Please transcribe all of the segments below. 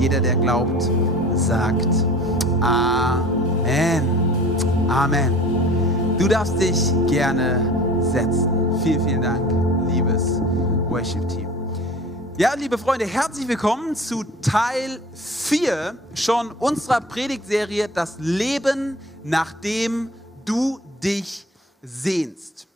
Jeder, der glaubt, sagt Amen. Amen. Du darfst dich gerne setzen. Vielen, vielen Dank, liebes Worship-Team. Ja, liebe Freunde, herzlich willkommen zu Teil 4 schon unserer Predigtserie Das Leben, nachdem du dich sehnst.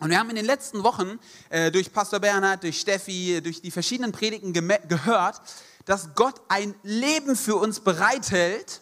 Und wir haben in den letzten Wochen äh, durch Pastor Bernhard, durch Steffi, durch die verschiedenen Predigten gehört, dass Gott ein Leben für uns bereithält,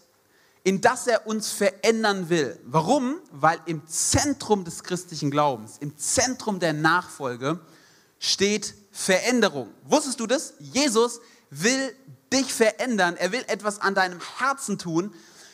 in das er uns verändern will. Warum? Weil im Zentrum des christlichen Glaubens, im Zentrum der Nachfolge steht Veränderung. Wusstest du das? Jesus will dich verändern. Er will etwas an deinem Herzen tun.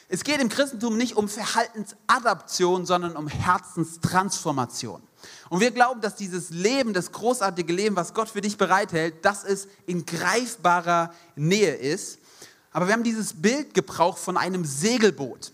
Es geht im Christentum nicht um Verhaltensadaption, sondern um Herzenstransformation. Und wir glauben, dass dieses Leben, das großartige Leben, was Gott für dich bereithält, dass es in greifbarer Nähe ist. Aber wir haben dieses Bild gebraucht von einem Segelboot.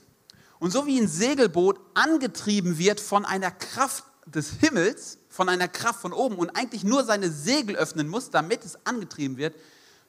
Und so wie ein Segelboot angetrieben wird von einer Kraft des Himmels, von einer Kraft von oben und eigentlich nur seine Segel öffnen muss, damit es angetrieben wird,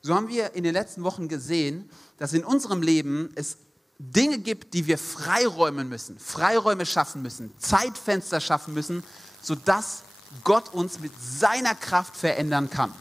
so haben wir in den letzten Wochen gesehen, dass in unserem Leben es Dinge gibt, die wir freiräumen müssen, Freiräume schaffen müssen, Zeitfenster schaffen müssen, sodass Gott uns mit seiner Kraft verändern kann.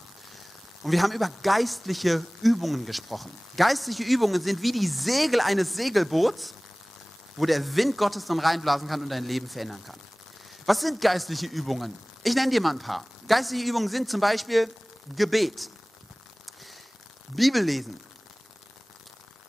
Und wir haben über geistliche Übungen gesprochen. Geistliche Übungen sind wie die Segel eines Segelboots, wo der Wind Gottes dann reinblasen kann und dein Leben verändern kann. Was sind geistliche Übungen? Ich nenne dir mal ein paar. Geistliche Übungen sind zum Beispiel Gebet, Bibellesen,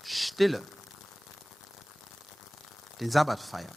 Stille, den Sabbat feiern,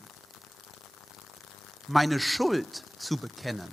meine Schuld zu bekennen.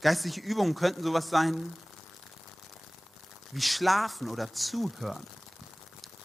Geistliche Übungen könnten sowas sein wie Schlafen oder Zuhören.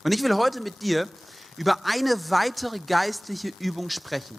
Und ich will heute mit dir über eine weitere geistliche Übung sprechen.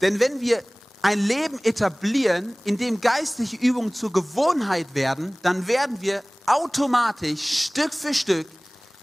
Denn wenn wir ein Leben etablieren, in dem geistliche Übungen zur Gewohnheit werden, dann werden wir automatisch Stück für Stück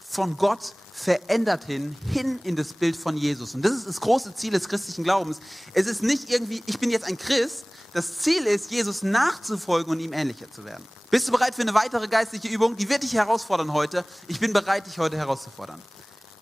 von Gott verändert hin, hin in das Bild von Jesus. Und das ist das große Ziel des christlichen Glaubens. Es ist nicht irgendwie, ich bin jetzt ein Christ. Das Ziel ist, Jesus nachzufolgen und ihm ähnlicher zu werden. Bist du bereit für eine weitere geistliche Übung? Die wird dich herausfordern heute. Ich bin bereit, dich heute herauszufordern.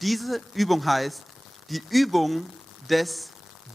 Diese Übung heißt die Übung des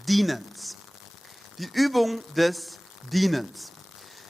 Dienens. Die Übung des Dienens.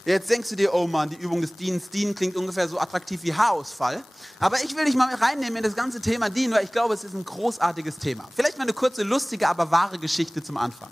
Jetzt denkst du dir, oh Mann, die Übung des Dienens, Dienen klingt ungefähr so attraktiv wie Haarausfall. Aber ich will dich mal reinnehmen in das ganze Thema Dienen, weil ich glaube, es ist ein großartiges Thema. Vielleicht mal eine kurze, lustige, aber wahre Geschichte zum Anfang.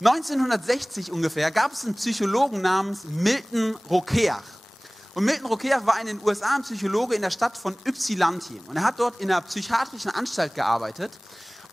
1960 ungefähr gab es einen Psychologen namens Milton Rokeach. Und Milton Rokeach war in den USA ein Psychologe in der Stadt von Ypsilanti. Und er hat dort in einer psychiatrischen Anstalt gearbeitet.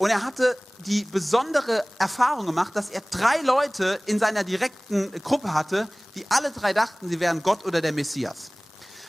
Und er hatte die besondere Erfahrung gemacht, dass er drei Leute in seiner direkten Gruppe hatte, die alle drei dachten, sie wären Gott oder der Messias.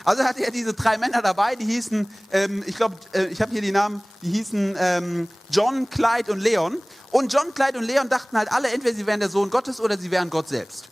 Also hatte er diese drei Männer dabei, die hießen, ähm, ich glaube, äh, ich habe hier die Namen, die hießen ähm, John, Clyde und Leon. Und John, Clyde und Leon dachten halt alle, entweder sie wären der Sohn Gottes oder sie wären Gott selbst.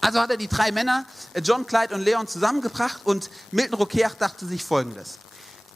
Also hat er die drei Männer, äh, John, Clyde und Leon, zusammengebracht und Milton Rokeach dachte sich folgendes.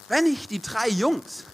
Wenn ich die drei Jungs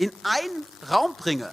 in einen Raum bringe,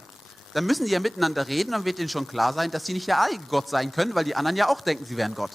dann müssen die ja miteinander reden, dann wird ihnen schon klar sein, dass sie nicht der alleinige Gott sein können, weil die anderen ja auch denken, sie wären Gott.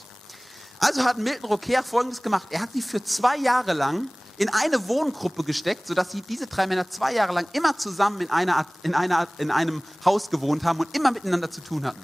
Also hat Milton Rocker Folgendes gemacht. Er hat sie für zwei Jahre lang in eine Wohngruppe gesteckt, sodass sie, diese drei Männer zwei Jahre lang immer zusammen in, einer, in, einer, in einem Haus gewohnt haben und immer miteinander zu tun hatten.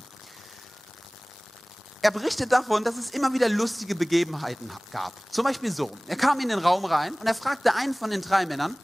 Er berichtet davon, dass es immer wieder lustige Begebenheiten gab. Zum Beispiel so, er kam in den Raum rein und er fragte einen von den drei Männern,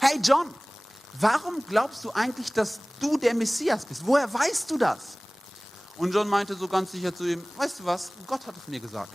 hey John, warum glaubst du eigentlich, dass du der Messias bist? Woher weißt du das? Und John meinte so ganz sicher zu ihm, weißt du was, Gott hat es mir gesagt.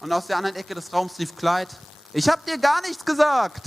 Und aus der anderen Ecke des Raums rief Clyde, ich habe dir gar nichts gesagt.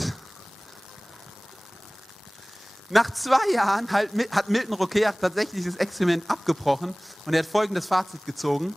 Nach zwei Jahren hat Milton Rokeach tatsächlich dieses Experiment abgebrochen und er hat folgendes Fazit gezogen.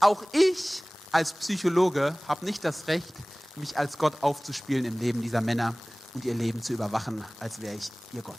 Auch ich als Psychologe habe nicht das Recht, mich als Gott aufzuspielen im Leben dieser Männer und ihr Leben zu überwachen, als wäre ich ihr Gott.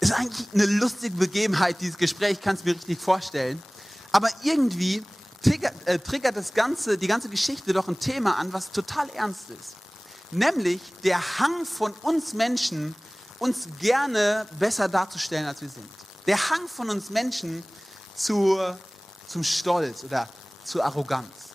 Ist eigentlich eine lustige Begebenheit, dieses Gespräch, kannst mir richtig vorstellen. Aber irgendwie triggert, äh, triggert das ganze, die ganze Geschichte doch ein Thema an, was total ernst ist. Nämlich der Hang von uns Menschen, uns gerne besser darzustellen, als wir sind. Der Hang von uns Menschen zu, zum Stolz oder zur Arroganz.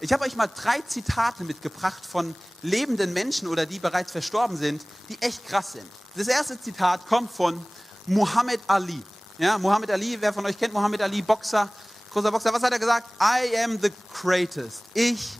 Ich habe euch mal drei Zitate mitgebracht von lebenden Menschen oder die bereits verstorben sind, die echt krass sind. Das erste Zitat kommt von Muhammad Ali. Ja, Muhammad Ali, wer von euch kennt Muhammad Ali, Boxer, großer Boxer. Was hat er gesagt? I am the greatest. Ich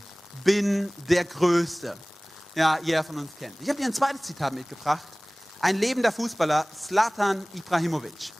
bin der Größte. Ja, jeder von uns kennt. Ich habe dir ein zweites Zitat mitgebracht. Ein lebender Fußballer, Slatan Ibrahimovic.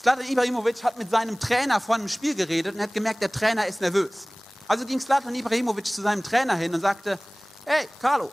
Slatan Ibrahimovic hat mit seinem Trainer vor einem Spiel geredet und hat gemerkt, der Trainer ist nervös. Also ging Slatan Ibrahimovic zu seinem Trainer hin und sagte, hey, Carlo,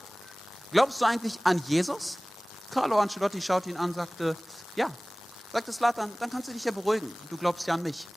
glaubst du eigentlich an Jesus? Carlo Ancelotti schaut ihn an und sagte, ja. Sagte Slatan, dann kannst du dich ja beruhigen. Du glaubst ja an mich.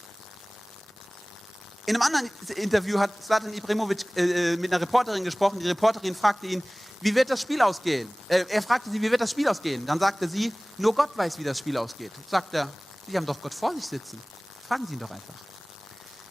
In einem anderen Interview hat Slatan Ibrahimovic äh, mit einer Reporterin gesprochen. Die Reporterin fragte ihn, wie wird das Spiel ausgehen? Äh, er fragte sie, wie wird das Spiel ausgehen? Dann sagte sie, nur Gott weiß, wie das Spiel ausgeht. Sagt er, Sie haben doch Gott vor sich sitzen. Fragen Sie ihn doch einfach.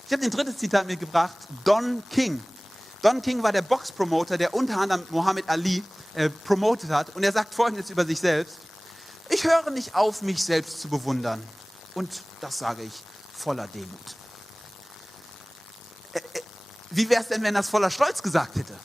Ich habe ein drittes Zitat mitgebracht, Don King. Don King war der Boxpromoter, der unter anderem Muhammad Ali äh, promotet hat. Und er sagt Folgendes über sich selbst. Ich höre nicht auf, mich selbst zu bewundern. Und das sage ich voller Demut. Äh, äh, wie wäre es denn, wenn er es voller Stolz gesagt hätte?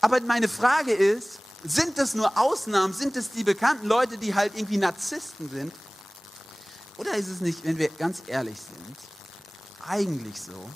Aber meine Frage ist, sind es nur Ausnahmen? Sind es die bekannten Leute, die halt irgendwie Narzissten sind? Oder ist es nicht, wenn wir ganz ehrlich sind, eigentlich so,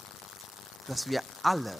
dass wir alle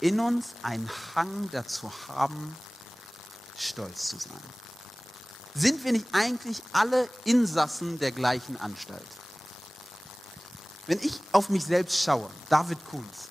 in uns einen Hang dazu haben, stolz zu sein? Sind wir nicht eigentlich alle Insassen der gleichen Anstalt? Wenn ich auf mich selbst schaue, David Kunz,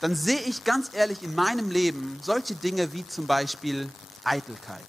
dann sehe ich ganz ehrlich in meinem Leben solche Dinge wie zum Beispiel Eitelkeit.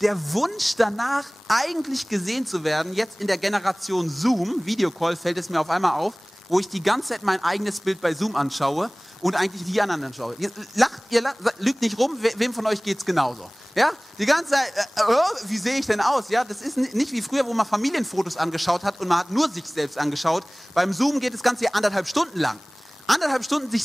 Der Wunsch danach, eigentlich gesehen zu werden, jetzt in der Generation Zoom, Videocall, fällt es mir auf einmal auf, wo ich die ganze Zeit mein eigenes Bild bei Zoom anschaue und eigentlich die anderen. Ihr lacht, ihr lacht, lügt nicht rum, wem von euch geht es genauso? Ja, die ganze Zeit, äh, äh, wie sehe ich denn aus? Ja, das ist nicht wie früher, wo man Familienfotos angeschaut hat und man hat nur sich selbst angeschaut. Beim Zoom geht das Ganze anderthalb Stunden lang anderthalb Stunden sich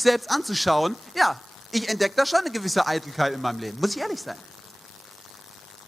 selbst anzuschauen, ja, ich entdecke da schon eine gewisse Eitelkeit in meinem Leben, muss ich ehrlich sein.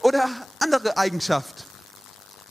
Oder andere Eigenschaft,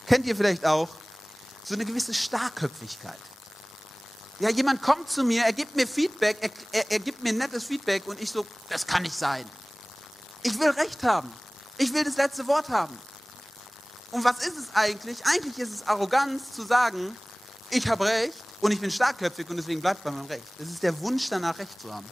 kennt ihr vielleicht auch, so eine gewisse Starkköpfigkeit. Ja, jemand kommt zu mir, er gibt mir Feedback, er, er, er gibt mir nettes Feedback und ich so, das kann nicht sein. Ich will Recht haben. Ich will das letzte Wort haben. Und was ist es eigentlich? Eigentlich ist es Arroganz zu sagen, ich habe Recht und ich bin starkköpfig und deswegen bleibt bei meinem Recht. Das ist der Wunsch danach, Recht zu haben.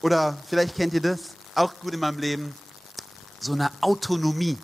Oder vielleicht kennt ihr das, auch gut in meinem Leben, so eine Autonomie.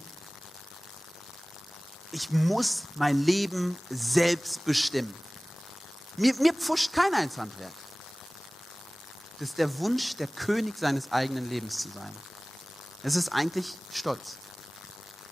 Ich muss mein Leben selbst bestimmen. Mir, mir pfuscht keiner ins Handwerk. Das ist der Wunsch, der König seines eigenen Lebens zu sein. Es ist eigentlich Stolz.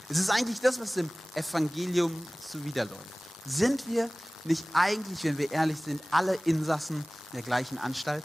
Es ist eigentlich das, was dem Evangelium zuwiderläuft. Sind wir nicht eigentlich, wenn wir ehrlich sind, alle Insassen der gleichen Anstalt?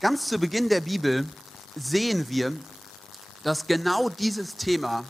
Ganz zu Beginn der Bibel sehen wir, dass genau dieses Thema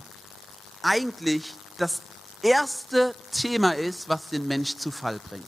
eigentlich das erste Thema ist, was den Mensch zu Fall bringt.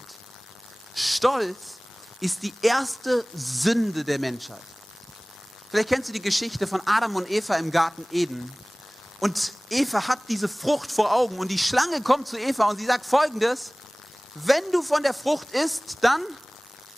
Stolz ist die erste Sünde der Menschheit. Vielleicht kennst du die Geschichte von Adam und Eva im Garten Eden, und Eva hat diese Frucht vor Augen und die Schlange kommt zu Eva und sie sagt folgendes, wenn du von der Frucht isst, dann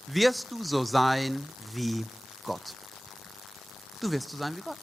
wirst du so sein wie Gott. Du wirst so sein wie Gott.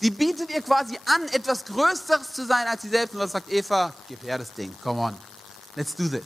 Sie bietet ihr quasi an, etwas Größeres zu sein als sie selbst. Und was sagt Eva? Gib her das Ding, come on, let's do this.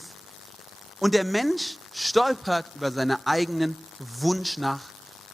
Und der Mensch stolpert über seinen eigenen Wunsch nach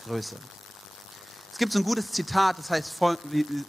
Größe. Es gibt so ein gutes Zitat, das heißt,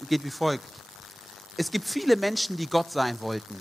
geht wie folgt. Es gibt viele Menschen, die Gott sein wollten,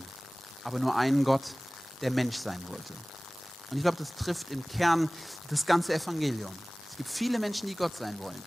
aber nur einen Gott, der Mensch sein wollte. Und ich glaube, das trifft im Kern das ganze Evangelium. Es gibt viele Menschen, die Gott sein wollen,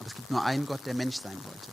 aber es gibt nur einen Gott, der Mensch sein wollte.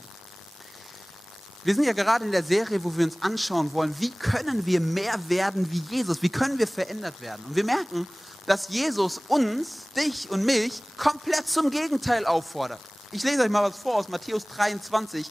Wir sind ja gerade in der Serie, wo wir uns anschauen wollen, wie können wir mehr werden wie Jesus? Wie können wir verändert werden? Und wir merken, dass Jesus uns, dich und mich, komplett zum Gegenteil auffordert. Ich lese euch mal was vor aus Matthäus 23,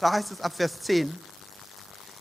da heißt es ab Vers 10,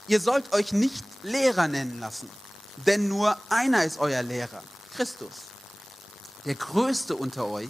ihr sollt euch nicht Lehrer nennen lassen, denn nur einer ist euer Lehrer, Christus. Der Größte unter euch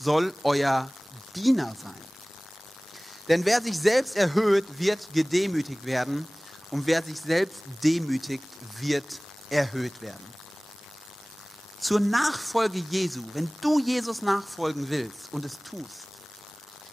soll euer Diener sein. Denn wer sich selbst erhöht, wird gedemütigt werden und wer sich selbst demütigt, wird erhöht werden. zur Nachfolge Jesu, wenn du Jesus nachfolgen willst und es tust,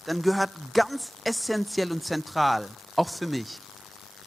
dann gehört ganz essentiell und zentral, auch für mich,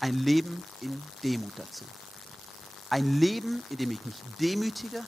ein Leben in Demut dazu. Ein Leben, in dem ich mich demütige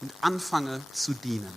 und anfange zu dienen.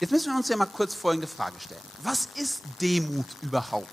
Jetzt müssen wir uns ja mal kurz folgende Frage stellen. Was ist Demut überhaupt?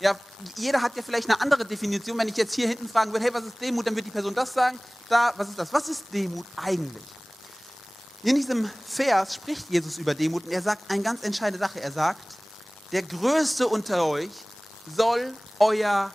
Ja, jeder hat ja vielleicht eine andere Definition. Wenn ich jetzt hier hinten fragen würde, hey, was ist Demut, dann wird die Person das sagen. Da, was ist das? Was ist Demut eigentlich? In diesem Vers spricht Jesus über Demut und er sagt eine ganz entscheidende Sache. Er sagt, der Größte unter euch soll euer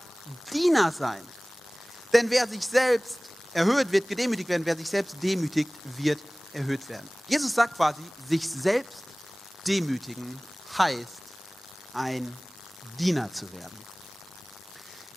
Diener sein. Denn wer sich selbst erhöht, wird gedemütigt werden. Wer sich selbst demütigt, wird erhöht werden. Jesus sagt quasi, sich selbst demütigen heißt ein Diener zu werden.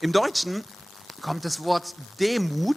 Im Deutschen kommt das Wort Demut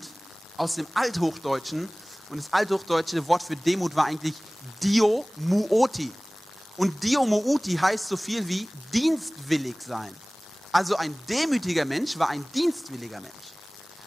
aus dem Althochdeutschen und das althochdeutsche Wort für Demut war eigentlich Dio Muoti. Und Dio Muoti heißt so viel wie dienstwillig sein. Also ein demütiger Mensch war ein dienstwilliger Mensch.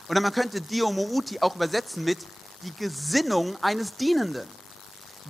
Oder man könnte Dio Muoti auch übersetzen mit die Gesinnung eines Dienenden.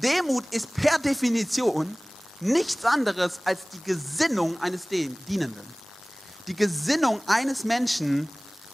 Demut ist per Definition nichts anderes als die Gesinnung eines Dienenden. Die Gesinnung eines Menschen,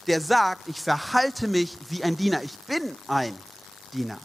der sagt, ich verhalte mich wie ein Diener. Ich bin ein Diener.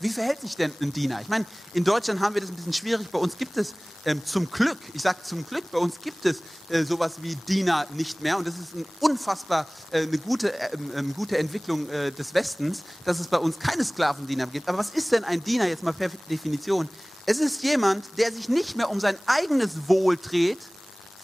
Wie verhält sich denn ein Diener? Ich meine, in Deutschland haben wir das ein bisschen schwierig. Bei uns gibt es ähm, zum Glück, ich sage zum Glück, bei uns gibt es äh, sowas wie Diener nicht mehr. Und das ist ein unfassbar äh, eine gute, ähm, ähm gute Entwicklung äh, des Westens, dass es bei uns keine Sklavendiener gibt. Aber was ist denn ein Diener jetzt mal per Definition? Es ist jemand, der sich nicht mehr um sein eigenes Wohl dreht,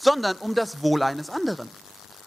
sondern um das Wohl eines anderen.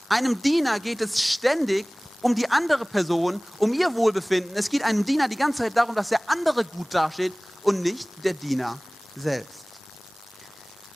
Einem Diener geht es ständig um die andere Person, um ihr Wohlbefinden. Es geht einem Diener die ganze Zeit darum, dass der andere gut dasteht und nicht der Diener selbst.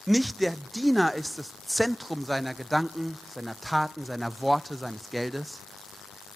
Nicht der Diener ist das Zentrum seiner Gedanken, seiner Taten, seiner Worte, seines Geldes.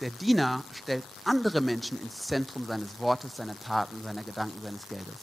Der Diener stellt andere Menschen ins Zentrum seines Wortes, seiner Taten, seiner Gedanken, seines Geldes.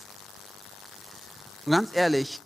Und ganz ehrlich,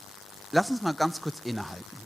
lass uns mal ganz kurz innehalten.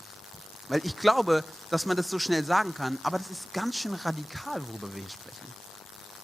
Weil ich glaube, dass man das so schnell sagen kann, aber das ist ganz schön radikal, worüber wir hier sprechen.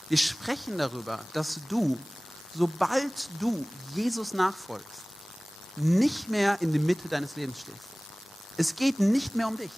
Wir sprechen darüber, dass du, sobald du Jesus nachfolgst, nicht mehr in der Mitte deines Lebens stehst. Es geht nicht mehr um dich.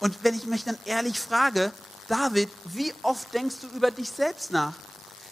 Und wenn ich mich dann ehrlich frage, David, wie oft denkst du über dich selbst nach?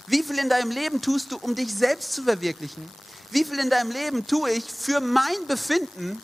Wie viel in deinem Leben tust du, um dich selbst zu verwirklichen? Wie viel in deinem Leben tue ich für mein Befinden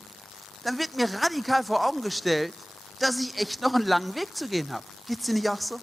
dann wird mir radikal vor Augen gestellt, dass ich echt noch einen langen Weg zu gehen habe. Geht es dir nicht auch so? Und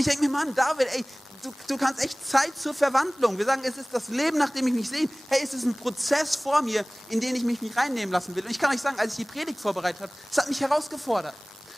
ich denke mir, Mann, David, ey, du, du kannst echt Zeit zur Verwandlung. Wir sagen, es ist das Leben, nach dem ich mich sehe. Hey, es ist ein Prozess vor mir, in den ich mich nicht reinnehmen lassen will. Und ich kann euch sagen, als ich die Predigt vorbereitet habe, es hat mich herausgefordert.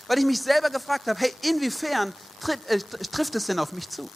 Weil ich mich selber gefragt habe, hey, inwiefern tritt, äh, trifft es denn auf mich zu?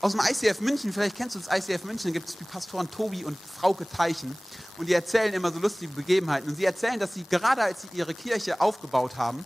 Aus dem ICF München, vielleicht kennst du das ICF München, gibt es die Pastoren Tobi und Frauke Teichen und die erzählen immer so lustige Begebenheiten. Und sie erzählen, dass sie gerade als sie ihre Kirche aufgebaut haben,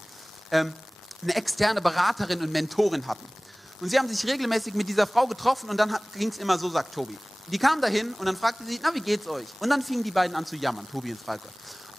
ähm, eine externe Beraterin und Mentorin hatten. Und sie haben sich regelmäßig mit dieser Frau getroffen und dann ging es immer so, sagt Tobi. Die kam dahin und dann fragte sie, na, wie geht's euch? Und dann fingen die beiden an zu jammern, Tobi und Frauke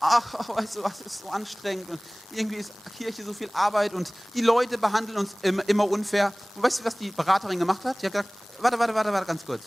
ach, weißt du was, ist so anstrengend und irgendwie ist Kirche so viel Arbeit und die Leute behandeln uns immer unfair. Und weißt du, was die Beraterin gemacht hat? Die hat gesagt, warte, warte, warte, warte, ganz kurz.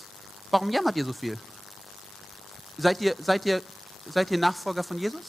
Warum jammert ihr so viel? Seid ihr, seid ihr, seid ihr Nachfolger von Jesus?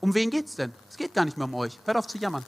Um wen geht es denn? Es geht gar nicht mehr um euch. Hört auf zu jammern.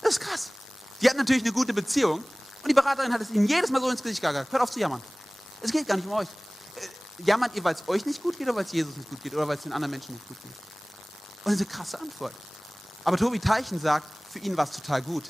Das ist krass. Die hat natürlich eine gute Beziehung und die Beraterin hat es ihnen jedes Mal so ins Gesicht gesagt. Hört auf zu jammern. Es geht gar nicht um euch jammert ihr, weil es euch nicht gut geht oder weil es Jesus nicht gut geht oder weil es den anderen Menschen nicht gut geht? Und das ist eine krasse Antwort. Aber Tobi Teichen sagt, für ihn war es total gut,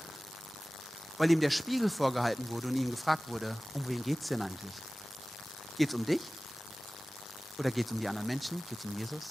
weil ihm der Spiegel vorgehalten wurde und ihm gefragt wurde, um wen geht es denn eigentlich? Geht es um dich? Oder geht es um die anderen Menschen? Geht es um Jesus?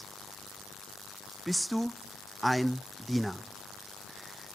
Bist du ein Diener?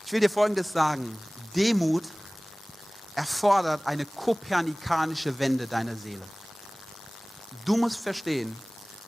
Ich will dir Folgendes sagen. Demut erfordert eine kopernikanische Wende deiner Seele. Du musst verstehen,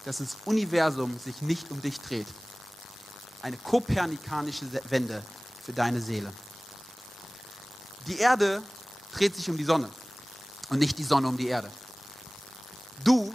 dass das Universum sich nicht um dich dreht. Eine kopernikanische Wende für deine Seele. Die Erde dreht sich um die Sonne und nicht die Sonne um die Erde. Du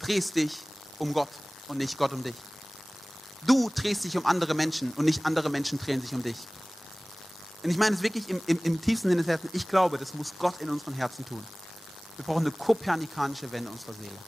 drehst dich um Gott und nicht Gott um dich. Du drehst dich um andere Menschen und nicht andere Menschen drehen sich um dich. Und ich meine es wirklich im, im, im tiefsten Sinne des Herzens. Ich glaube, das muss Gott in unseren Herzen tun. Wir brauchen eine kopernikanische Wende unserer Seele,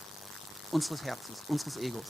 unseres Herzens, unseres Egos.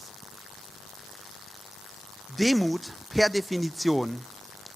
Demut per Definition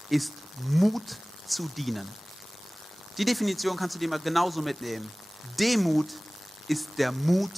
ist Mut zu dienen. Die Definition kannst du dir mal genauso mitnehmen. Demut ist der Mut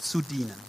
zu dienen.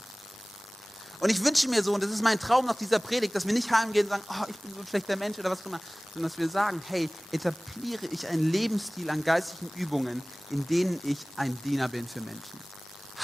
Und ich wünsche mir so, und das ist mein Traum nach dieser Predigt, dass wir nicht heimgehen und sagen, oh, ich bin so ein schlechter Mensch oder was auch immer, sondern dass wir sagen, hey, etabliere ich einen Lebensstil an geistlichen Übungen, in denen ich ein Diener bin für Menschen.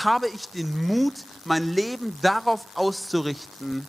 Habe ich den Mut, mein Leben darauf auszurichten,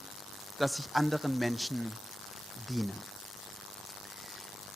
dass ich anderen Menschen diene.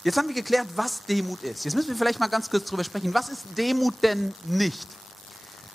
Jetzt haben wir geklärt, was Demut ist. Jetzt müssen wir vielleicht mal ganz kurz darüber sprechen. Was ist Demut denn nicht?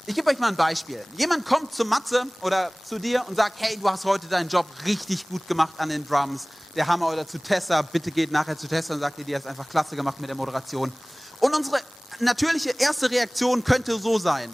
Ich gebe euch mal ein Beispiel. Jemand kommt zu Matze oder zu dir und sagt, hey, du hast heute deinen Job richtig gut gemacht an den Drums. Der Hammer oder zu Tessa, bitte geht nachher zu Tessa und sagt dir, die hat es einfach klasse gemacht mit der Moderation. Und unsere natürliche erste Reaktion könnte so sein,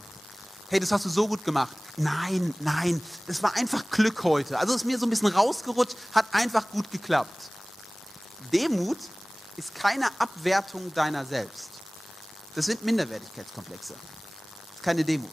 hey, das hast du so gut gemacht. Nein, nein, das war einfach Glück heute. Also ist mir so ein bisschen rausgerutscht, hat einfach gut geklappt. Demut ist keine Abwertung deiner selbst. Das sind Minderwertigkeitskomplexe. Keine Demut.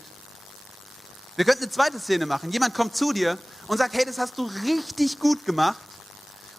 Wir könnten eine zweite Szene machen. Jemand kommt zu dir und sagt, hey, das hast du richtig gut gemacht.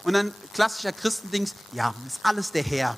Und dann klassischer Christendings, ja, ist alles der Herr.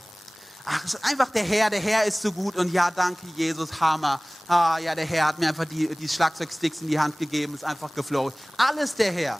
Ach, ist einfach der Herr, der Herr ist so gut und ja, danke Jesus, Hammer. Ah, ja, der Herr hat mir einfach die, die Schlagzeugsticks in die Hand gegeben, ist einfach geflowt. Alles der Herr.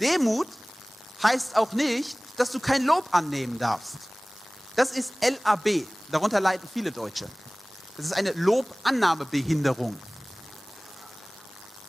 Demut heißt auch nicht, dass du kein Lob annehmen darfst. Das ist LAB, darunter leiden viele Deutsche. Das ist eine Lobannahmebehinderung.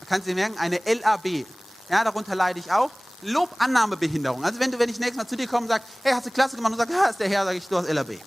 Kannst du dir merken, eine LAB. Ja, darunter leide ich auch. Lobannahmebehinderung. Also wenn du, wenn ich nächstes Mal zu dir komme und sage, hey, hast du klasse gemacht und sagst, ja, ist der Herr, sage ich, du hast LAB.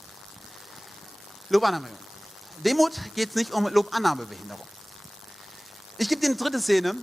Lobannahmebehinderung. Demut geht es nicht um Lobannahmebehinderung. Ich gebe dir eine dritte Szene.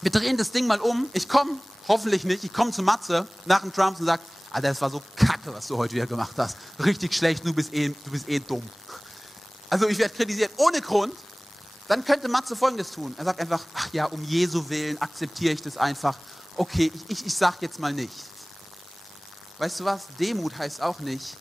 Wir drehen das Ding mal um. Ich komme, hoffentlich nicht, ich komme zu Matze nach dem Trumps und sage, Alter, das war so kacke, was du heute wieder gemacht hast. Richtig schlecht, du bist eh, du bist eh dumm. Also ich werde kritisiert ohne Grund. Dann könnte Matze Folgendes tun. Er sagt einfach, ach ja, um Jesu Willen akzeptiere ich das einfach okay, ich, ich, ich sage jetzt mal nichts. Weißt du was? Demut heißt auch nicht,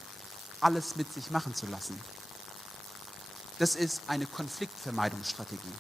alles mit sich machen zu lassen. Das ist eine Konfliktvermeidungsstrategie.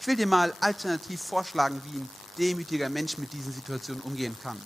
Ich will dir mal alternativ vorschlagen, wie ein demütiger Mensch mit diesen Situationen umgehen kann.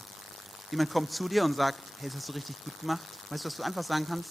Jemand kommt zu dir und sagt, hey, das hast du richtig gut gemacht. Weißt du, was du einfach sagen kannst?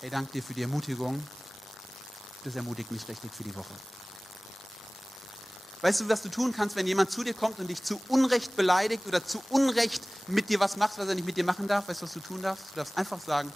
Hey, danke dir für die Ermutigung. Das ermutigt mich richtig für die Woche. Weißt du, was du tun kannst, wenn jemand zu dir kommt und dich zu Unrecht beleidigt oder zu Unrecht mit dir was macht, was er nicht mit dir machen darf? Weißt du, was du tun darfst? Du darfst einfach sagen,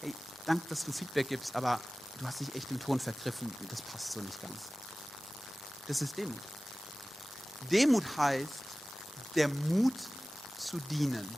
hey, danke, dass du Feedback gibst, aber du hast dich echt im Ton vergriffen und das passt so nicht ganz. Das ist Demut. Demut heißt, der Mut zu dienen.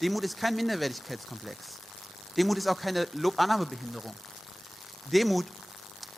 Demut ist kein Minderwertigkeitskomplex. Demut ist auch keine Lobannahmebehinderung. Demut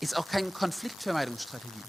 ist auch keine Konfliktvermeidungsstrategie.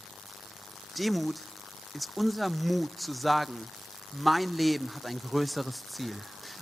Demut ist unser Mut zu sagen, mein Leben hat ein größeres Ziel.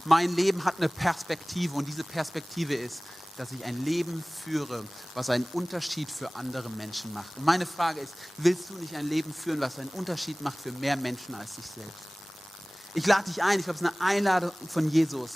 Mein Leben hat eine Perspektive und diese Perspektive ist, dass ich ein Leben führe, was einen Unterschied für andere Menschen macht. Und meine Frage ist, willst du nicht ein Leben führen, was einen Unterschied macht für mehr Menschen als dich selbst? Ich lade dich ein, ich glaube, es ist eine Einladung von Jesus.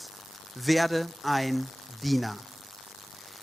Werde ein Diener.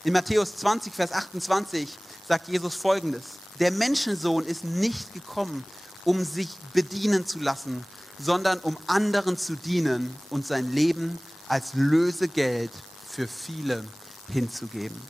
In Matthäus 20, Vers 28 sagt Jesus folgendes. Der Menschensohn ist nicht gekommen, um sich bedienen zu lassen, sondern um anderen zu dienen und sein Leben als Lösegeld für viele hinzugeben.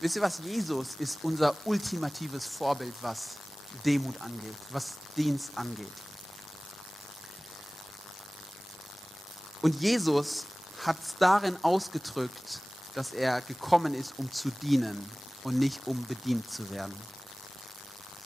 Wisst ihr was? Jesus ist unser ultimatives Vorbild, was Demut angeht, was Dienst angeht. Und Jesus hat es darin ausgedrückt, dass er gekommen ist, um zu dienen und nicht um bedient zu werden.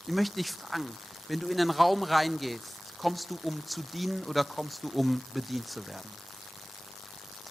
Ich möchte dich fragen, wenn du in einen Raum reingehst, kommst du, um zu dienen oder kommst du, um bedient zu werden?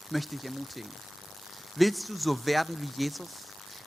Ich möchte dich ermutigen. Willst du so werden wie Jesus?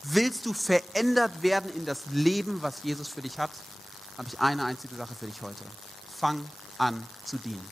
Willst du verändert werden in das Leben, was Jesus für dich hat? Habe ich eine einzige Sache für dich heute. Fang an zu dienen.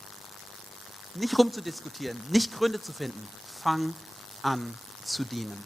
Nicht rumzudiskutieren, nicht Gründe zu finden. Fang an zu dienen.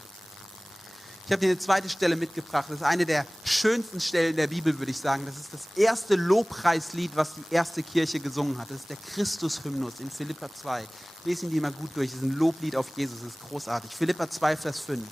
Ich habe dir eine zweite Stelle mitgebracht. Das ist eine der schönsten Stellen der Bibel, würde ich sagen. Das ist das erste Lobpreislied, was die erste Kirche gesungen hat. Das ist der Christus-Hymnus in Philippa 2. Lesen ihn die mal gut durch. Das ist ein Loblied auf Jesus. Das ist großartig. Philippa 2, Vers 5.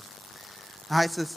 Da heißt es,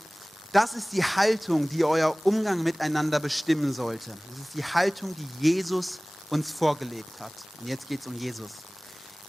das ist die Haltung, die euer Umgang miteinander bestimmen sollte. Das ist die Haltung, die Jesus uns vorgelebt hat. Und jetzt geht es um Jesus.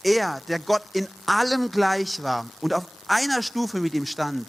Er, der Gott in allem gleich war und auf einer Stufe mit ihm stand,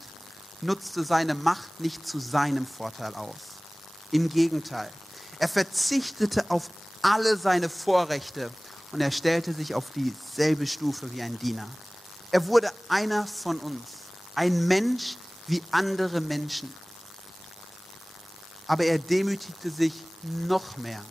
nutzte seine Macht nicht zu seinem Vorteil aus. Im Gegenteil, er verzichtete auf alle seine Vorrechte und er stellte sich auf dieselbe Stufe wie ein Diener. Er wurde einer von uns, ein Mensch wie andere Menschen. Aber er demütigte sich noch mehr.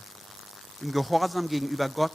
Im Gehorsam gegenüber Gott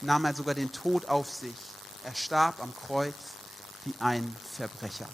nahm er sogar den Tod auf sich. Er starb am Kreuz wie ein Verbrecher.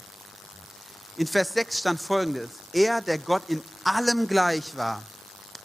In Vers 6 stand folgendes. Er, der Gott in allem gleich war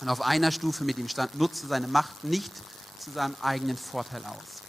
und auf einer Stufe mit ihm stand, nutzte seine Macht nicht zu seinem eigenen Vorteil aus.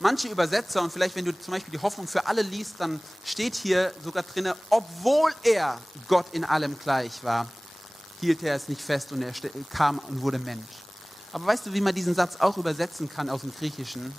Manche Übersetzer, und vielleicht wenn du zum Beispiel die Hoffnung für alle liest, dann steht hier sogar drin, obwohl er Gott in allem gleich war, hielt er es nicht fest und er kam und wurde Mensch. Aber weißt du, wie man diesen Satz auch übersetzen kann aus dem Griechischen?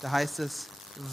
Da heißt es,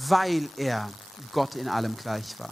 weil er Gott in allem gleich war.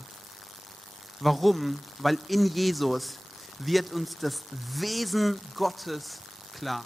Warum? Weil in Jesus wird uns das Wesen Gottes klar.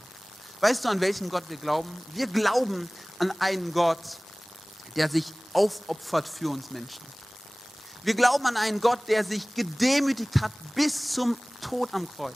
Weißt du, an welchen Gott wir glauben? Wir glauben an einen Gott, der sich aufopfert für uns Menschen. Wir glauben an einen Gott, der sich gedemütigt hat bis zum Tod am Kreuz.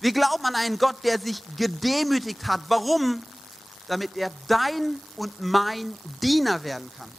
Wir glauben an einen Gott, der sich gedemütigt hat. Warum? Damit er dein und mein Diener werden kann.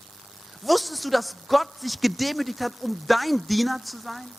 Wusstest du, dass Gott sich gedemütigt hat, um dein Diener zu sein?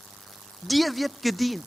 Dir wird gedient.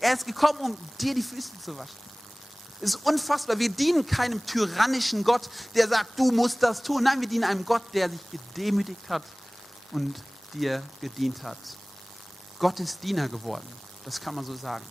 Er ist gekommen, um dir die Füße zu waschen. Es ist unfassbar. Wir dienen keinem tyrannischen Gott, der sagt, du musst das tun. Nein, wir dienen einem Gott, der sich gedemütigt hat und dir gedient hat. Gott ist Diener geworden. Das kann man so sagen.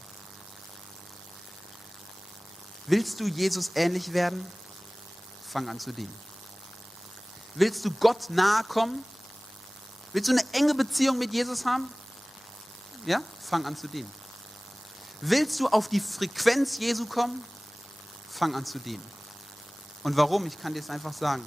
Willst du Jesus ähnlich werden? Fang an zu dienen. Willst du Gott nahe kommen? Willst du eine enge Beziehung mit Jesus haben? Ja, fang an zu dienen. Willst du auf die Frequenz Jesu kommen? Fang an zu dienen. Und warum? Ich kann dir es einfach sagen.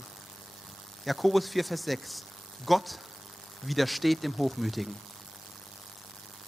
Jakobus 4, Vers 6. Gott widersteht dem Hochmütigen,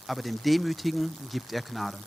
aber dem Demütigen gibt er Gnade.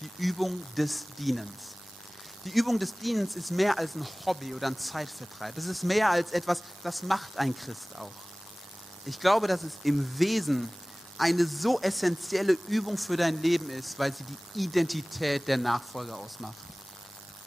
Die Übung des Dienens. Die Übung des Dienens ist mehr als ein Hobby oder ein Zeitvertreib. Es ist mehr als etwas, das macht ein Christ auch. Ich glaube, dass es im Wesen eine so essentielle Übung für dein Leben ist, weil sie die Identität der Nachfolger ausmacht.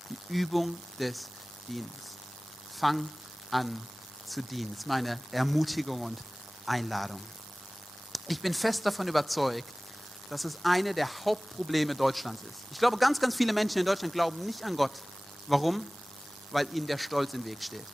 Die Übung des Dienstes. Fang an zu dienen. Das ist meine Ermutigung und Einladung. Ich bin fest davon überzeugt, dass es eine der Hauptprobleme Deutschlands ist. Ich glaube, ganz, ganz viele Menschen in Deutschland glauben nicht an Gott. Warum? Weil ihnen der Stolz im Weg steht.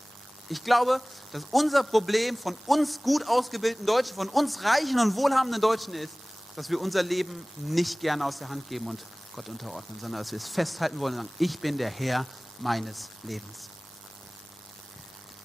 Ich glaube, dass unser Problem von uns gut ausgebildeten Deutschen, von uns reichen und wohlhabenden Deutschen ist, dass wir unser Leben nicht gerne aus der Hand geben und Gott unterordnen, sondern dass wir es festhalten wollen und sagen, ich bin der Herr meines Lebens.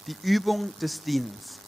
Die Übung des Dienens.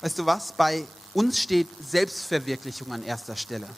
Weißt du was? Bei uns steht Selbstverwirklichung an erster Stelle.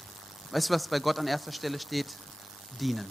Weißt du, was bei Gott an erster Stelle steht? Dienen.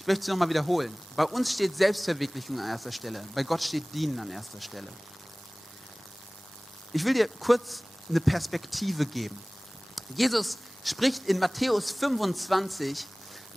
Ich möchte es nochmal wiederholen. Bei uns steht Selbstverwirklichung an erster Stelle. Bei Gott steht Dienen an erster Stelle. Ich will dir kurz eine Perspektive geben. Jesus spricht in Matthäus 25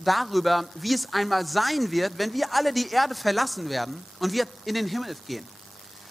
darüber, wie es einmal sein wird, wenn wir alle die Erde verlassen werden und wir in den Himmel gehen.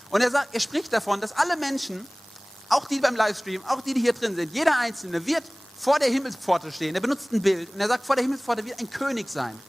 Und er, sagt, er spricht davon, dass alle Menschen, auch die beim Livestream, auch die, die hier drin sind, jeder Einzelne wird vor der Himmelspforte stehen. Er benutzt ein Bild und er sagt, vor der Himmelspforte wird ein König sein.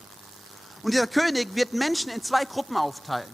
Und dieser König wird Menschen in zwei Gruppen aufteilen.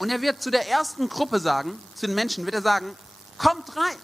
Und er wird zu der ersten Gruppe sagen, zu den Menschen, wird er sagen, kommt rein,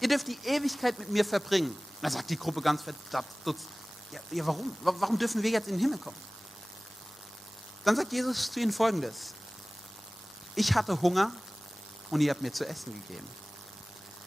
ihr dürft die Ewigkeit mit mir verbringen. Und da sagt die Gruppe ganz verdutzt, ja, ja, warum? Warum dürfen wir jetzt in den Himmel kommen? Dann sagt Jesus zu ihnen folgendes, ich hatte Hunger und ihr habt mir zu essen gegeben.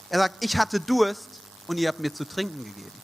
Er sagt, ich hatte Durst und ihr habt mir zu trinken gegeben.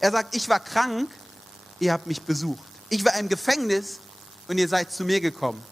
Er sagt, ich war krank, ihr habt mich besucht. Ich war im Gefängnis und ihr seid zu mir gekommen.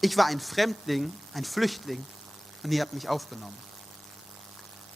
Ich war ein Fremdling, ein Flüchtling und ihr habt mich aufgenommen.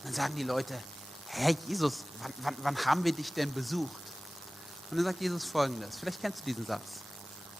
Dann sagen die Leute, Herr Jesus, wann, wann, wann haben wir dich denn besucht? Und dann sagt Jesus folgendes, vielleicht kennst du diesen Satz.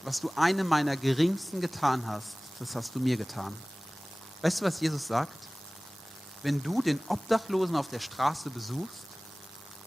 Was du einem meiner geringsten getan hast, das hast du mir getan. Weißt du, was Jesus sagt? Wenn du den Obdachlosen auf der Straße besuchst,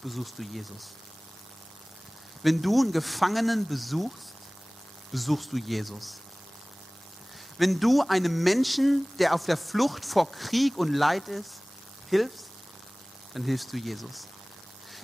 besuchst du Jesus. Wenn du einen Gefangenen besuchst, besuchst du Jesus. Wenn du einem Menschen, der auf der Flucht vor Krieg und Leid ist, hilfst, dann hilfst du Jesus.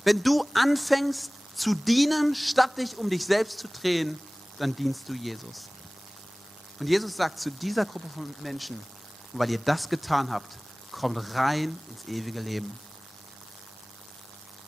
Wenn du anfängst zu dienen, statt dich um dich selbst zu drehen, dann dienst du Jesus. Und Jesus sagt zu dieser Gruppe von Menschen, weil ihr das getan habt, kommt rein ins ewige Leben.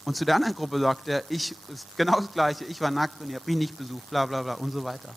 Und zu der anderen Gruppe sagt er, ich ist genau das Gleiche, ich war nackt und ihr habt mich nicht besucht, bla bla bla und so weiter.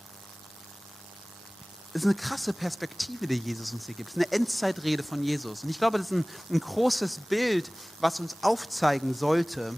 Das ist eine krasse Perspektive, die Jesus uns hier gibt. Es ist eine Endzeitrede von Jesus. Und ich glaube, das ist ein, ein großes Bild, was uns aufzeigen sollte,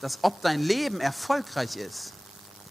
dass ob dein Leben erfolgreich ist,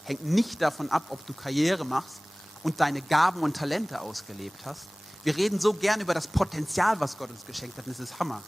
hängt nicht davon ab, ob du Karriere machst und deine Gaben und Talente ausgelebt hast. Wir reden so gern über das Potenzial, was Gott uns geschenkt hat, und das ist Hammer.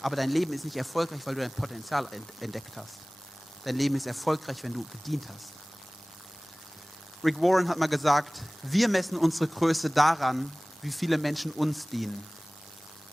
Aber dein Leben ist nicht erfolgreich, weil du dein Potenzial entdeckt hast. Dein Leben ist erfolgreich, wenn du gedient hast. Rick Warren hat mal gesagt, wir messen unsere Größe daran, wie viele Menschen uns dienen.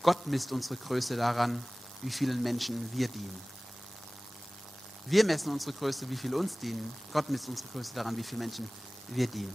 Gott misst unsere Größe daran, wie vielen Menschen wir dienen. Wir messen unsere Größe, wie viele uns dienen. Gott misst unsere Größe daran, wie viele Menschen wir dienen.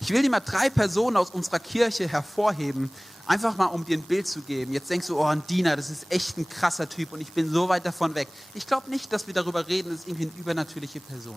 Ich will dir mal drei Personen aus unserer Kirche hervorheben, einfach mal um dir ein Bild zu geben. Jetzt denkst du, oh, ein Diener, das ist echt ein krasser Typ und ich bin so weit davon weg. Ich glaube nicht, dass wir darüber reden, das ist irgendwie eine übernatürliche Person.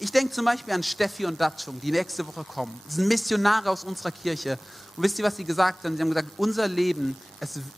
Ich denke zum Beispiel an Steffi und Datschung, die nächste Woche kommen. Das sind Missionare aus unserer Kirche. Und wisst ihr, was sie gesagt haben? Sie haben gesagt, unser Leben,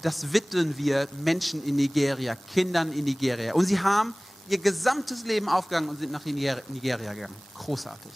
das widmen wir Menschen in Nigeria, Kindern in Nigeria. Und sie haben ihr gesamtes Leben aufgegangen und sind nach Nigeria gegangen. Großartig.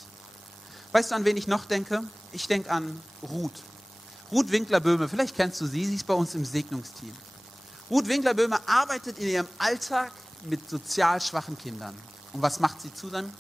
Weißt du, an wen ich noch denke? Ich denke an Ruth. Ruth Winkler-Böhme, vielleicht kennst du sie, sie ist bei uns im Segnungsteam. Ruth Winkler-Böhme arbeitet in ihrem Alltag mit sozial schwachen Kindern. Und was macht sie zu dann?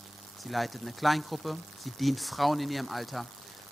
Sie leitet eine Kleingruppe, sie dient Frauen in ihrem Alter,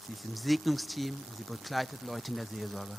sie ist im Segnungsteam und sie begleitet Leute in der Seelsorge.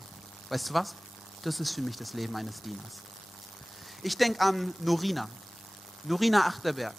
Weißt du was? Das ist für mich das Leben eines Dieners. Ich denke an Norina. Norina Achterberg.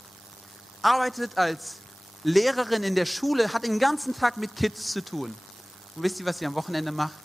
Arbeitet als Lehrerin in der Schule, hat den ganzen Tag mit Kids zu tun. Und wisst ihr, was sie am Wochenende macht?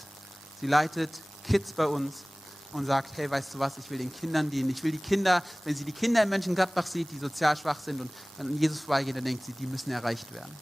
Sie leitet Kids bei uns und sagt, hey, weißt du was, ich will den Kindern dienen. Ich will die Kinder, wenn sie die Kinder in Mönchengladbach sieht, die sozial schwach sind und dann an Jesus vorbeigeht, dann denkt sie, die müssen erreicht werden.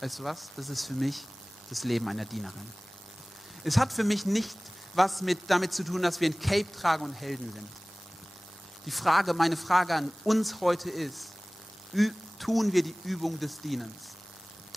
Weißt du was? Das ist für mich das Leben einer Dienerin. Es hat für mich nicht was mit, damit zu tun, dass wir ein Cape tragen und Helden sind. Die Frage, meine Frage an uns heute ist, tun wir die Übung des Dienens?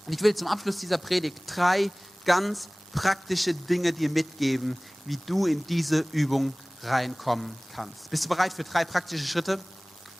Und ich will zum Abschluss dieser Predigt drei ganz praktische Dinge dir mitgeben, wie du in diese Übung reinkommen kannst. Bist du bereit für drei praktische Schritte?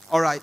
Alright.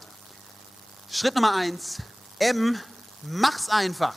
Schritt Nummer eins. M, mach's einfach.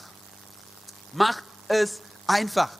Mach es einfach.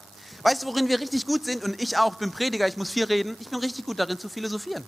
Weißt du, worin wir richtig gut sind? Und ich auch, bin Prediger, ich muss viel reden. Ich bin richtig gut darin zu philosophieren.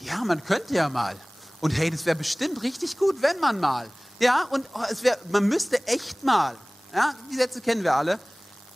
Ja, man könnte ja mal. Und hey, das wäre bestimmt richtig gut, wenn man mal. Ja, und oh, es wär, man müsste echt mal. Ja, die Sätze kennen wir alle.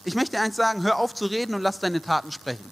Ich möchte eins sagen, hör auf zu reden und lass deine Taten sprechen.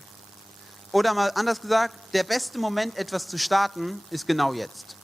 Oder mal anders gesagt, der beste Moment, etwas zu starten, ist genau jetzt.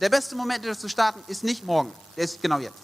Der beste Moment, etwas zu starten, ist nicht morgen, der ist genau jetzt.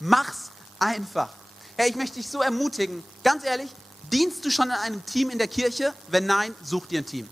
Mach's einfach. Hey, ich möchte dich so ermutigen, ganz ehrlich, dienst du schon in einem Team in der Kirche? Wenn nein, such dir ein Team.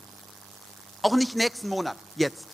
Auch nicht nächsten Monat, jetzt.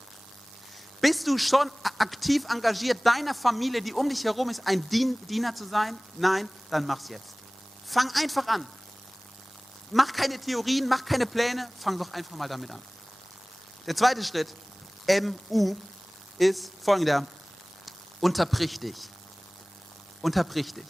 Bist du schon aktiv engagiert, deiner Familie, die um dich herum ist, ein Diener zu sein? Nein, dann mach's jetzt. Fang einfach an. Mach keine Theorien, mach keine Pläne, fang doch einfach mal damit an. Der zweite Schritt, MU, ist folgender. Unterbrich dich. Unterbrich dich.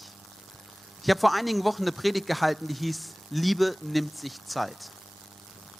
Ich habe vor einigen Wochen eine Predigt gehalten, die hieß, Liebe nimmt sich Zeit.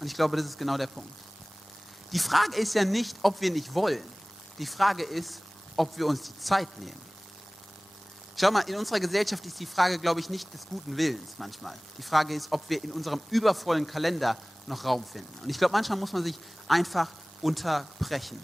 Und ich glaube, das ist genau der Punkt. Die Frage ist ja nicht, ob wir nicht wollen. Die Frage ist, ob wir uns die Zeit nehmen. Schau mal, in unserer Gesellschaft ist die Frage, glaube ich, nicht des guten Willens manchmal. Die Frage ist, ob wir in unserem übervollen Kalender noch Raum finden. Und ich glaube, manchmal muss man sich einfach unterbrechen.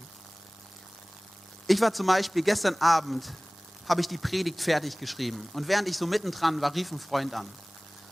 Ich war zum Beispiel gestern Abend, habe ich die Predigt fertig geschrieben. Und während ich so mittendran war, rief ein Freund an.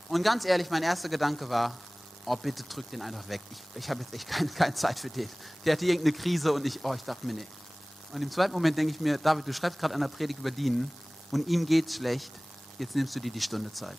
Und ganz ehrlich, mein erster Gedanke war, oh bitte drück den einfach weg. Ich, ich habe jetzt echt keine, keine Zeit für den. Der hatte irgendeine Krise und ich, oh, ich dachte mir, nee. Und im zweiten Moment denke ich mir, David, du schreibst gerade an der Predigt über Dienen und ihm geht's schlecht, jetzt nimmst du dir die Stunde Zeit.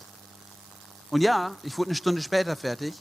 Und ja, ich wurde eine Stunde später fertig,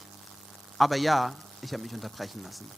aber ja, ich habe mich unterbrechen lassen.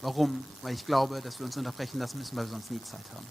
Warum? Weil ich glaube, dass wir uns unterbrechen lassen müssen, weil wir sonst nie Zeit haben.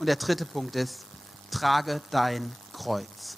Und der dritte Punkt ist, trage dein Kreuz.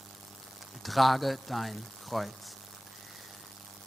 Trage dein Kreuz.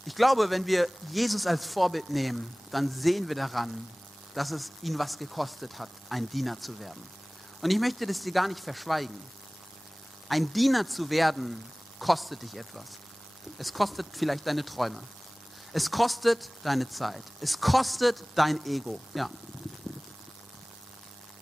Ich glaube, wenn wir Jesus als Vorbild nehmen, dann sehen wir daran, dass es ihn was gekostet hat, ein Diener zu werden. Und ich möchte das dir gar nicht verschweigen. Ein Diener zu werden, kostet dich etwas. Es kostet vielleicht deine Träume. Es kostet deine Zeit. Es kostet dein Ego. Ja.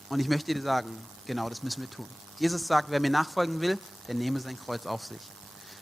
Und ich möchte dir sagen, genau das müssen wir tun. Jesus sagt, wer mir nachfolgen will, der nehme sein Kreuz auf sich.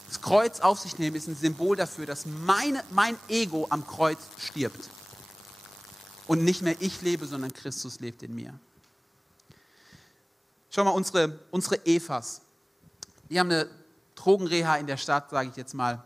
Das Kreuz auf sich nehmen ist ein Symbol dafür, dass meine, mein Ego am Kreuz stirbt. Und nicht mehr ich lebe, sondern Christus lebt in mir. Schau mal, unsere, unsere Evas, die haben eine Drogenreha in der Stadt, sage ich jetzt mal.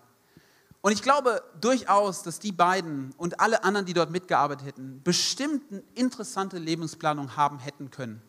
Und ich glaube durchaus, dass die beiden und alle anderen, die dort mitgearbeitet hätten, bestimmt eine interessante Lebensplanung haben hätten können.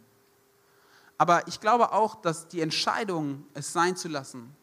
Aber ich glaube auch, dass die Entscheidung, es sein zu lassen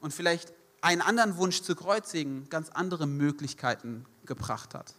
und vielleicht einen anderen Wunsch zu kreuzigen, ganz andere Möglichkeiten gebracht hat.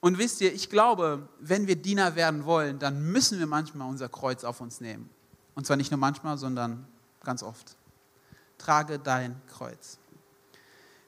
Und wisst ihr, ich glaube, wenn wir Diener werden wollen, dann müssen wir manchmal unser Kreuz auf uns nehmen. Und zwar nicht nur manchmal, sondern ganz oft. Trage dein Kreuz.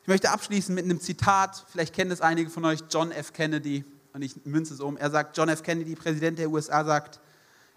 Ich möchte abschließen mit einem Zitat, vielleicht kennen es einige von euch, John F. Kennedy, und ich münze es um. Er sagt, John F. Kennedy, Präsident der USA, sagt,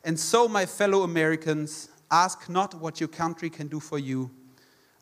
And so, my fellow Americans, ask not what your country can do for you,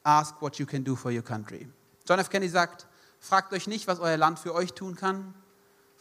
ask what you can do for your country. John F. Kennedy sagt, fragt euch nicht, was euer Land für euch tun kann,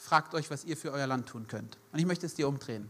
fragt euch, was ihr für euer Land tun könnt. Und ich möchte es dir umdrehen.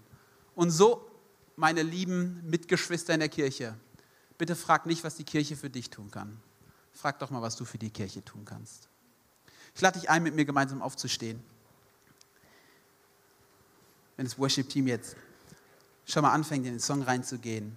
Und so, meine lieben Mitgeschwister in der Kirche, bitte frag nicht, was die Kirche für dich tun kann. Frag doch mal, was du für die Kirche tun kannst. Ich lade dich ein, mit mir gemeinsam aufzustehen. Wenn das Worship-Team jetzt schon mal anfängt, in den Song reinzugehen.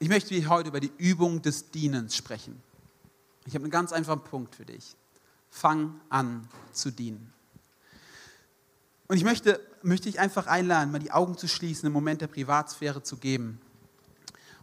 Ich möchte heute über die Übung des Dienens sprechen. Ich habe einen ganz einfachen Punkt für dich. Fang an zu dienen. Und ich möchte, möchte dich einfach einladen, mal die Augen zu schließen, einen Moment der Privatsphäre zu geben.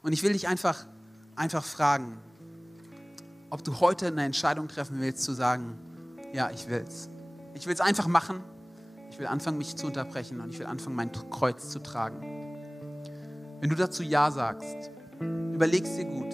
Und ich will dich einfach, einfach fragen, ob du heute eine Entscheidung treffen willst, zu sagen, ja, ich will's. Ich will es einfach machen. Ich will anfangen, mich zu unterbrechen und ich will anfangen, mein Kreuz zu tragen. Wenn du dazu Ja sagst, überlegst dir gut,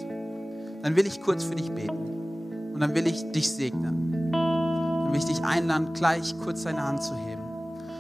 dann will ich kurz für dich beten und dann will ich dich segnen. Dann will ich dich einladen, gleich kurz deine Hand zu heben.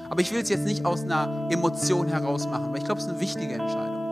Aber ich will es jetzt nicht aus einer Emotion heraus machen, weil ich glaube, es ist eine wichtige Entscheidung.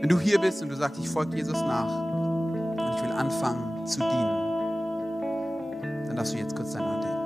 Wenn du hier bist und du sagst, ich folge Jesus nach und ich will anfangen zu dienen, dann darfst du jetzt kurz deine Hand heben.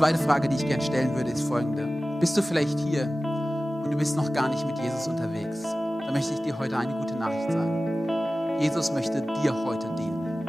Zweite Frage, die ich gerne stellen würde, ist folgende. Bist du vielleicht hier und du bist noch gar nicht mit Jesus unterwegs? Dann möchte ich dir heute eine gute Nachricht sagen. Jesus möchte dir heute dienen.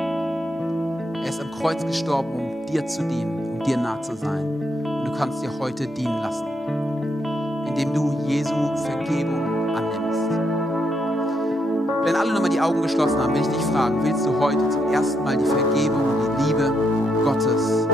Er ist am Kreuz gestorben, um dir zu dienen, um dir nah zu sein. Und du kannst dir heute dienen lassen, indem du Jesu Vergebung annimmst. Wenn alle nochmal die Augen geschlossen haben, will ich dich fragen, willst du heute zum ersten Mal die Vergebung und die Liebe Gottes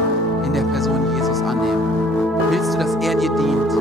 in der Person Jesus annehmen? Willst du, dass er dir dient?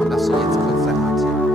Dann darfst du jetzt kurz deine Hand heben.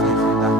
Vielen, vielen Dank.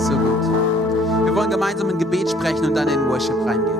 So gut. Wir wollen gemeinsam ein Gebet sprechen und dann in den Worship reingehen.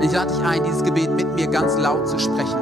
Ich lade dich ein, dieses Gebet mit mir ganz laut zu sprechen.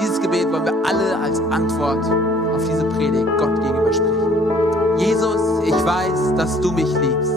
Dieses Gebet wollen wir alle als Antwort auf diese Predigt Gott gegenüber sprechen. Jesus, ich weiß, dass du mich liebst.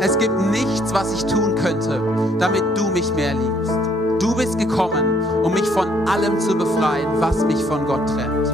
Es gibt nichts, was ich tun könnte, damit du mich mehr liebst. Du bist gekommen, um mich von allem zu befreien, was mich von Gott trennt.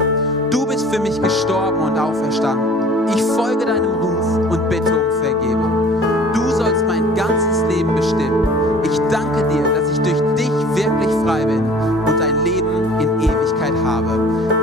Du bist für mich gestorben und auferstanden. Ich folge deinem Ruf und bitte um Vergebung. Du sollst mein ganzes Leben bestimmen. Ich danke dir, dass ich durch dich wirklich frei bin und ein Leben in Ewigkeit habe.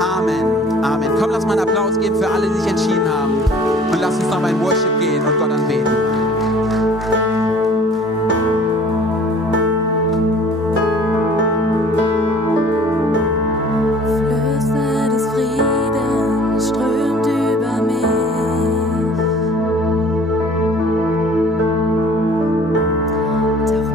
Amen. Amen. Komm, lass mal einen Applaus geben für alle, die sich entschieden haben. Und lass uns noch mal in Worship gehen und Gott anbeten.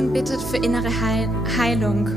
Person bittet für innere Heilung.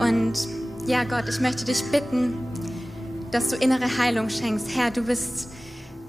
Und ja, Gott, ich möchte dich bitten, dass du innere Heilung schenkst. Herr, du bist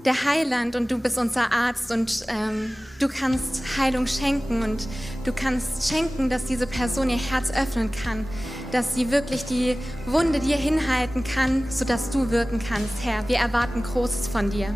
der Heiland und du bist unser Arzt und ähm, du kannst Heilung schenken und du kannst schenken, dass diese Person ihr Herz öffnen kann, dass sie wirklich die Wunde dir hinhalten kann, sodass du wirken kannst, Herr. Wir erwarten Großes von dir.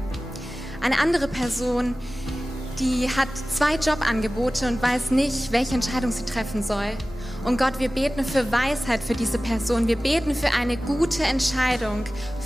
Eine andere Person, die hat zwei Jobangebote und weiß nicht, welche Entscheidung sie treffen soll. Und Gott, wir beten für Weisheit für diese Person. Wir beten für eine gute Entscheidung.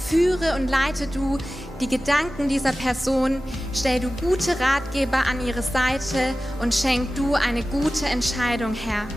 Führe und leite du die Gedanken dieser Person, stell du gute Ratgeber an ihre Seite und schenk du eine gute Entscheidung, Herr.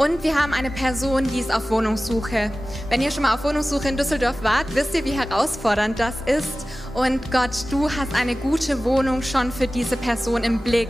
Und wir haben eine Person, die ist auf Wohnungssuche. Wenn ihr schon mal auf Wohnungssuche in Düsseldorf wart, wisst ihr, wie herausfordernd das ist. Und Gott, du hast eine gute Wohnung schon für diese Person im Blick.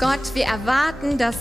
Gott, wir erwarten, dass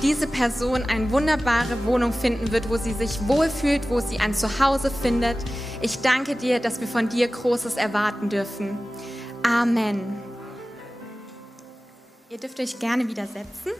diese Person eine wunderbare Wohnung finden wird, wo sie sich wohlfühlt, wo sie ein Zuhause findet. Ich danke dir, dass wir von dir Großes erwarten dürfen. Amen. Ihr dürft euch gerne wieder setzen.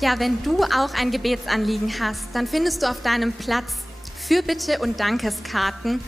Ja, wenn du auch ein Gebetsanliegen hast, dann findest du auf deinem Platz Fürbitte und Dankeskarten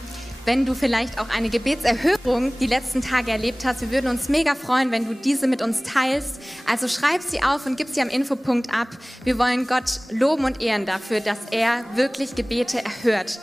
wenn du vielleicht auch eine Gebetserhörung die letzten Tage erlebt hast. Wir würden uns mega freuen, wenn du diese mit uns teilst. Also schreib sie auf und gib sie am Infopunkt ab. Wir wollen Gott loben und ehren dafür, dass er wirklich Gebete erhört.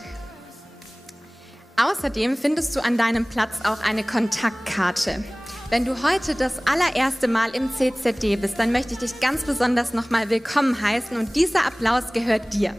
Außerdem findest du an deinem Platz auch eine Kontaktkarte. Wenn du heute das allererste Mal im CZD bist, dann möchte ich dich ganz besonders nochmal willkommen heißen und dieser Applaus gehört dir.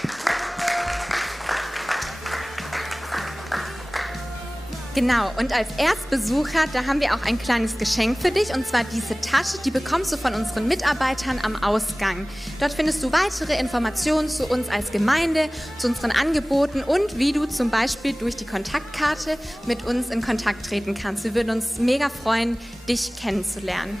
Genau, und als Erstbesucher, da haben wir auch ein kleines Geschenk für dich, und zwar diese Tasche, die bekommst du von unseren Mitarbeitern am Ausgang. Dort findest du weitere Informationen zu uns als Gemeinde, zu unseren Angeboten und wie du zum Beispiel durch die Kontaktkarte mit uns in Kontakt treten kannst. Wir würden uns mega freuen, dich kennenzulernen.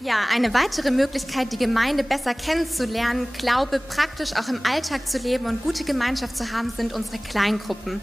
Ja, eine weitere Möglichkeit, die Gemeinde besser kennenzulernen, Glaube praktisch auch im Alltag zu leben und gute Gemeinschaft zu haben, sind unsere Kleingruppen.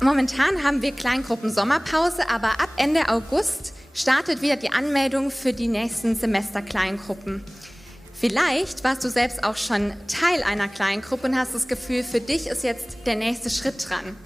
Momentan haben wir Kleingruppen Sommerpause, aber ab Ende August startet wieder die Anmeldung für die nächsten Semester Kleingruppen. Vielleicht warst du selbst auch schon Teil einer Kleingruppe und hast das Gefühl, für dich ist jetzt der nächste Schritt dran.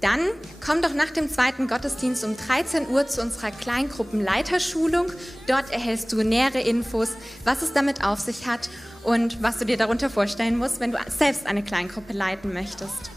Dann komm doch nach dem zweiten Gottesdienst um 13 Uhr zu unserer Kleingruppenleiterschulung. Dort erhältst du nähere Infos, was es damit auf sich hat und was du dir darunter vorstellen musst, wenn du selbst eine Kleingruppe leiten möchtest.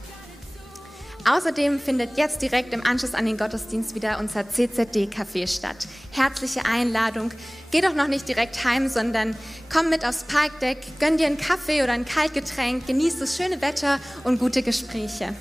Außerdem findet jetzt direkt im Anschluss an den Gottesdienst wieder unser CZD-Café statt. Herzliche Einladung. Geh doch noch nicht direkt heim, sondern komm mit aufs Parkdeck, gönn dir einen Kaffee oder ein Kaltgetränk, genieß das schöne Wetter und gute Gespräche.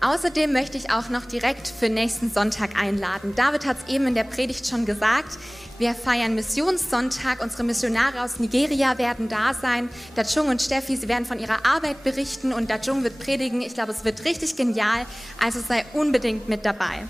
Außerdem möchte ich auch noch direkt für nächsten Sonntag einladen. David hat es eben in der Predigt schon gesagt. Wir feiern Missionssonntag. Unsere Missionare aus Nigeria werden da sein. Dajung und Steffi, sie werden von ihrer Arbeit berichten und Dajung wird predigen. Ich glaube, es wird richtig genial. Also sei unbedingt mit dabei.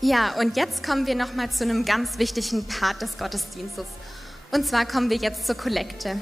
Ja, und jetzt kommen wir nochmal zu einem ganz wichtigen Part des Gottesdienstes. Und zwar kommen wir jetzt zur Kollekte.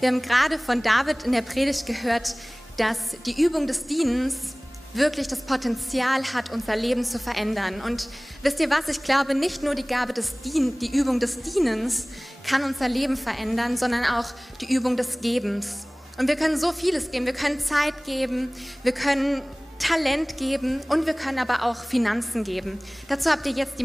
Wir haben gerade von David in der Predigt gehört, dass die Übung des Dienens wirklich das Potenzial hat, unser Leben zu verändern. Und wisst ihr was? Ich glaube, nicht nur die Gabe des Dien, die Übung des Dienens kann unser Leben verändern, sondern auch die Übung des Gebens. Und wir können so vieles geben. Wir können Zeit geben, wir können Talent geben und wir können aber auch Finanzen geben. Dazu habt ihr jetzt die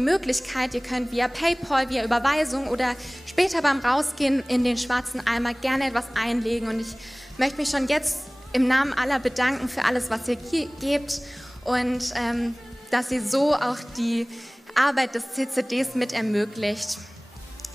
Möglichkeit, ihr könnt via PayPal, via Überweisung oder später beim Rausgehen in den schwarzen Eimer gerne etwas einlegen. Und ich möchte mich schon jetzt im Namen aller bedanken für alles, was ihr gebt und ähm, dass ihr so auch die Arbeit des CCDs mit ermöglicht.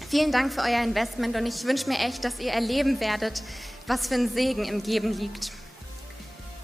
Vielen Dank für euer Investment und ich wünsche mir echt, dass ihr erleben werdet, was für ein Segen im Geben liegt.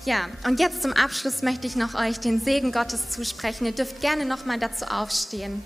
Ja, und jetzt zum Abschluss möchte ich noch euch den Segen Gottes zusprechen. Ihr dürft gerne nochmal dazu aufstehen.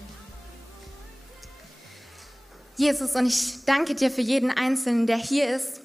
Jesus, und ich danke dir für jeden Einzelnen, der hier ist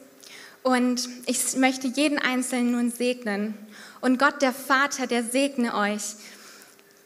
und ich möchte jeden Einzelnen nun segnen. Und Gott, der Vater, der segne euch,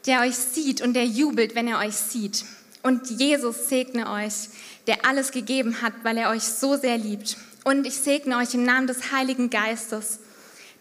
der euch sieht und der jubelt, wenn er euch sieht. Und Jesus segne euch, der alles gegeben hat, weil er euch so sehr liebt. Und ich segne euch im Namen des Heiligen Geistes,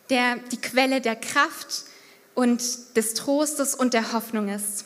der die Quelle der Kraft und des Trostes und der Hoffnung ist.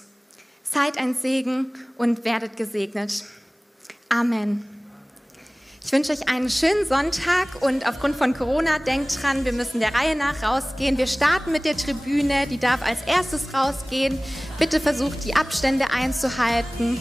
Seid ein Segen und werdet gesegnet. Amen. Ich wünsche euch einen schönen Sonntag und aufgrund von Corona denkt dran, wir müssen der Reihe nach rausgehen. Wir starten mit der Tribüne, die darf als erstes rausgehen. Bitte versucht die Abstände einzuhalten.